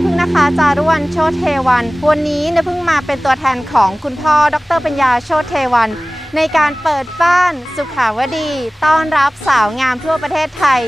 วันโชติเทวัน วันนี้เนี่ยเพิ่งมาเป็นตัวแทนของคุณพ่อ ดรปัญญาโชติเทวัน ในการเปิดบ้านสุขาวดี ต้อนรับสาวงามทั่วประเทศไทย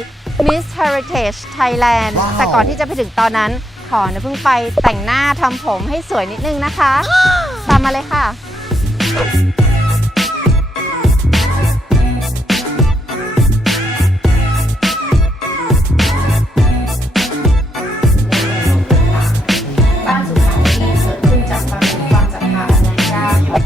Miss Heritage Thailand ว้าวแต่ก่อนที่จะไปถึงตอนนั้น ขอนะเพิ่งไปแต่งหน้าทำผมให้สวยนิดนึงนะคะ ตามมาเลยค่ะ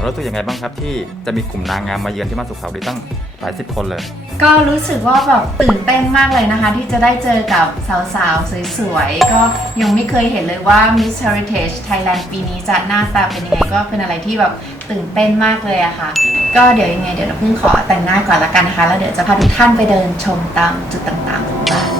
รู้สึกยังไงบ้างครับ ที่จะมีกลุ่มนางงามมาเยือนที่บ้าสุขาดีตั้งหลายสิบคนเลย ก็รู้สึกว่าแบบตื่นเต้นมากเลยนะคะ ที่จะได้เจอกับสาวๆ สวยๆ ก็ยังไม่เคยเห็นเลยว่า Miss Heritage Thailand ปีนี้จะหน้าตาเป็นยังไงก็เป็นอะไรที่แบบตื่นเต้นมากเลยอะค่ะ ก็เดี๋ยวยังไงเดี๋ยวเราเพิ่งขอแต่งหน้าก่อนละกันนะคะ แล้วเดี๋ยวจะพาทุกท่านไปเดินชมตามจุดต่างๆของบ้าน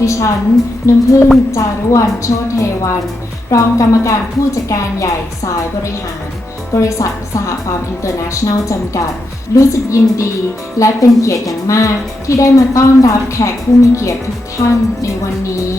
ดิฉันน้ำพึ่งจารุวรรณโชติเทวัน รองกรรมการผู้จัดการใหญ่สายบริหาร บริษัทสหฟาร์มอินเตอร์เนชั่นแนลจำกัด รู้สึกยินดี และเป็นเกียรติอย่างมาก ที่ได้มาต้อนรับแขกผู้มีเกียรติทุกท่านในวันนี้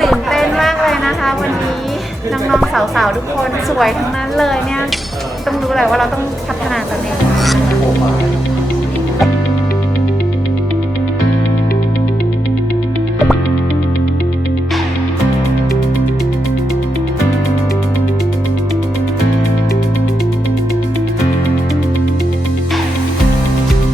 ตื่นเต้นมากเลยนะคะ วันนี้น้องๆสาวๆทุกคนสวยทั้งนั้นเลยเนี่ย ต้องรู้เลยว่าเราต้องพัฒนาตัวเอง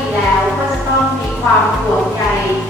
ดีแล้วก็จะต้องมีความห่วงใย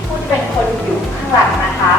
ผู้ที่เป็นคนอยู่ข้างหลังนะคะ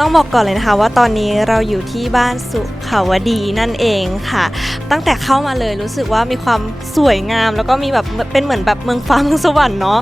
ต้องบอกก่อนเลยนะคะว่าตอนนี้เราอยู่ที่บ้านสุขาวดีนั่นเองค่ะ ตั้งแต่เข้ามาเลยรู้สึกว่ามีความสวยงาม แล้วก็มีแบบเป็นเหมือนแบบเมืองฟ้าเมืองสวรรค์เนาะ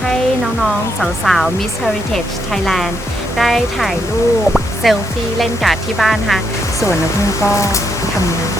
ให้น้องๆ สาวๆ Miss Heritage Thailand ได้ถ่ายรูปเซลฟี่เล่นการ์ดที่บ้านนะคะส่วนน้ำพึ่งก็ทำงาน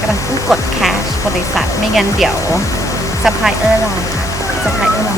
กำลังต้องกดแคชบริษัท ไม่งั้นเดี๋ยวซัพพลายเออร์ราค่ะซัพพลายเออร์รา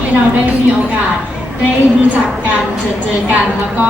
ให้เราได้มีโอกาสได้รู้จักกันเจอเจอกัน แล้วก็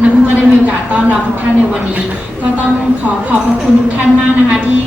น้ำพึ่งก็ได้มีโอกาสต้อนรับทุกท่านในวันนี้ ก็ต้องขอขอบพระคุณทุกท่านมากนะคะที่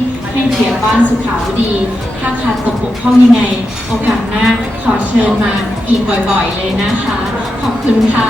เชิญมาอีกบ่อยๆเลยนะคะ ขอบคุณค่ะ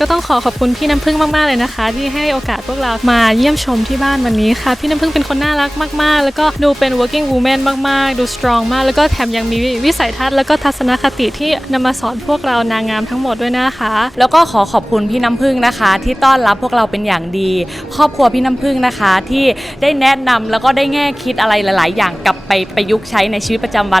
ก็ต้องขอขอบคุณพี่น้ำพึ่งมากๆเลยนะคะ ที่ให้โอกาสพวกเรามาเยี่ยมชมที่บ้านวันนี้ค่ะ พี่น้ำพึ่งเป็นคนน่ารักมาก ๆ แล้วก็ดูเป็น working woman มาก ๆ ดู strong มาก แล้วก็แถมยังมีวิสัยทัศน์แล้วก็ทัศนคติที่นำมาสอนพวกเรานางงามทั้งหมดด้วยนะคะ แล้วก็ขอขอบคุณพี่น้ำพึ่งนะคะ ที่ต้อนรับพวกเราเป็นอย่างดี ครอบครัวพี่น้ำพึ่งนะคะที่ได้แนะนำแล้วก็ได้แง่คิดอะไรหลาย ๆ อย่างกลับไปประยุกต์ใช้ในชีวิตประจำวั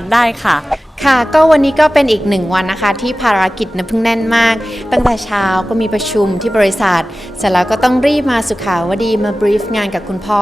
นได้ค่ะ ค่ะก็วันนี้ก็เป็นอีกหนึ่งวันนะคะ ที่ภารกิจนะพึ่งแน่นมาก ตั้งแต่เช้าก็มีประชุมที่บริษัท เสร็จแล้วก็ต้องรีบมาสุขาวดีมาบรีฟงานกับคุณพ่อ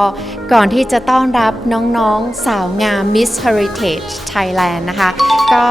ก่อนที่จะต้อนรับน้องๆสาวงาม Miss Heritage Thailand นะคะ ก็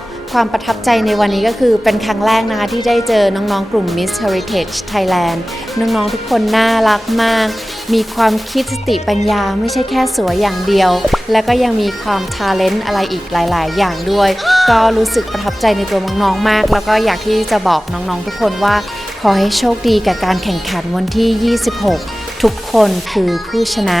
ความประทับใจในวันนี้ก็คือเป็นครั้งแรกนะคะที่ได้เจอน้องๆ กลุ่ม Miss Heritage Thailand น้องๆ ทุกคนน่ารักมาก มีความคิดสติปัญญาไม่ใช่แค่สวยอย่างเดียว แล้วก็ยังมีความทาเลนต์อะไรอีกหลาย ๆ อย่างด้วย ก็รู้สึกประทับใจในตัวน้องๆ มาก แล้วก็อยากที่จะบอกน้องๆ ทุกคนว่า ขอให้โชคดีกับการแข่งขันวันที่ 26 ทุกคนคือผู้ชนะ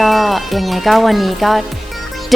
ก็ยังไงก็วันนี้ก็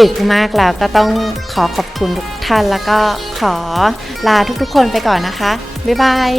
ดึกมากแล้วก็ต้องขอขอบคุณทุกท่าน แล้วก็ขอลาทุกๆ คนไปก่อนนะคะ บ๊ายบาย